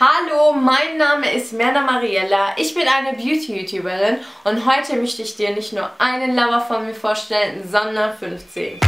Hallo, mein Name ist Merna Mariella, ich bin eine Beauty-YouTuberin und heute möchte ich dir nicht nur einen Lover von mir vorstellen, sondern 15.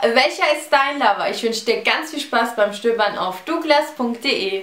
welcher ist dein Lover? Ich wünsche dir ganz viel Spaß beim Stöbern auf douglas.de.